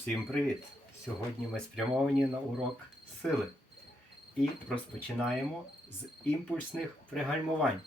Всім привіт! Сьогодні ми спрямовані на урок сили і розпочинаємо з імпульсних пригальмувань.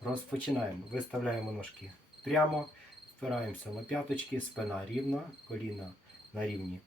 Розпочинаємо. Виставляємо ножки прямо, впираємося на п'яточки, спина рівна, коліна на рівні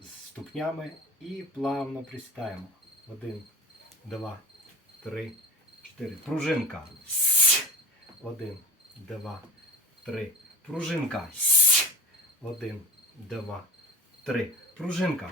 з ступнями і плавно присідаємо. Один, два, три, чотири. Пружинка. Один, два, три. Пружинка. Один, два, три. Пружинка.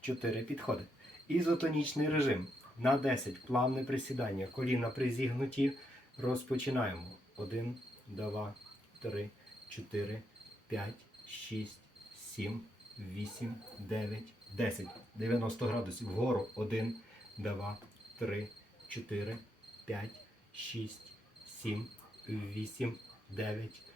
Чотири. Підходи. Ізотонічний режим. На 10. Плавне присідання. Коліна призігнуті. Розпочинаємо. Один, два, три, чотири, п'ять, шість, сім, вісім, дев'ять, десять. 90 градусів. Вгору. Один, два, три, чотири, п'ять, шість, сім, вісім, дев'ять,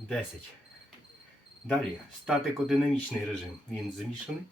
десять. Далі статико-динамічний режим. Він змішаний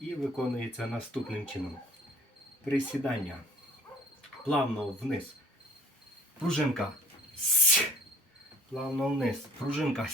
і виконується наступним чином. Присідання. Плавно вниз. Пружинка. Плавно вниз. Пружинка.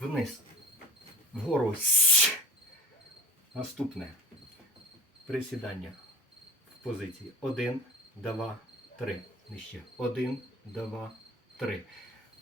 Вниз. Вгору. Наступне. Присідання. В позиції. Один, два, три. Нижче. Один, два, три.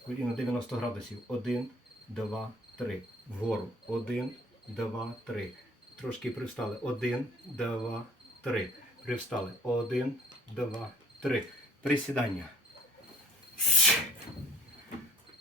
Коліно 90 градусів. Один, два, три. Вгору. Один, два, три. Трошки привстали. Один, два, три. Привстали. Один, два, три. Присідання.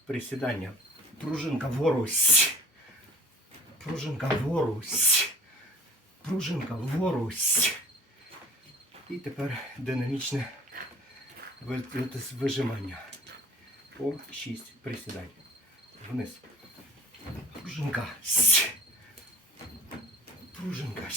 Присідання. Пружинка вгору. Пружинка вгору. Пружинка вгору. І тепер динамічне ви- ви- вижимання. По 6 присідань. Вниз. Пружинка. Пружинка.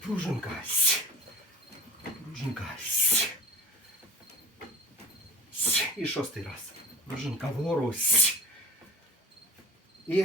Пружинка. Пружинка. І шостий раз. Пружинка вгору. І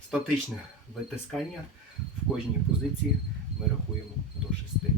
статичне витискання в кожній позиції ми рахуємо до шести.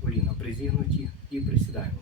Коліна призігнуті і присідаємо.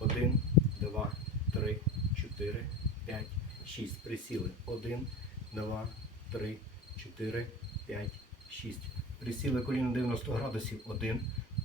Один, два, три, чотири, п'ять, шість. Присіли. Один, два, три, чотири, п'ять, шість. Присіли коліна 90 градусів. Один,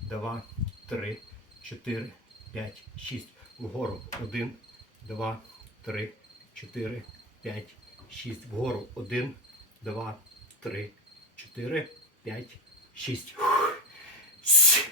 два, три, чотири, п'ять, шість. Вгору. Один, два, три, чотири, п'ять, шість. Вгору. Один, два, три, чотири, п'ять, шість. Фух. С.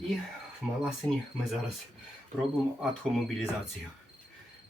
І в маласині ми зараз робимо атхомобілізацію.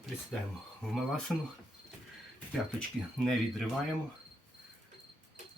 Присідаємо в маласину. П'яточки не відриваємо.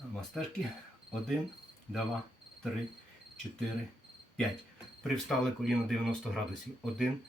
Мастежки. Один, два, три, чотири, п'ять. Привстали коліно 90 градусів. Один,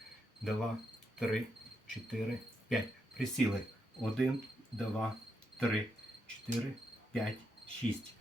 два, три, чотири, п'ять. Присіли. Один, два, три, чотири, п'ять, шість.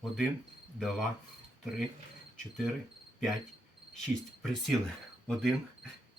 Один, два, три, чотири, п'ять, шість. Присіли. Один,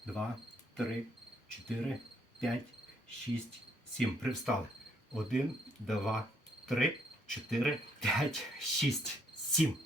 два, три, чотири, п'ять, шість, сім. Привстали. Один, два, три, чотири, п'ять, шість, сім.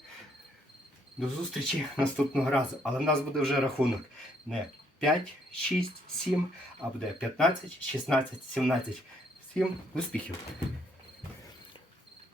До зустрічі наступного разу. Але в нас буде вже рахунок не 5, 6, 7, а буде 15, 16, 17. Всім успіхів!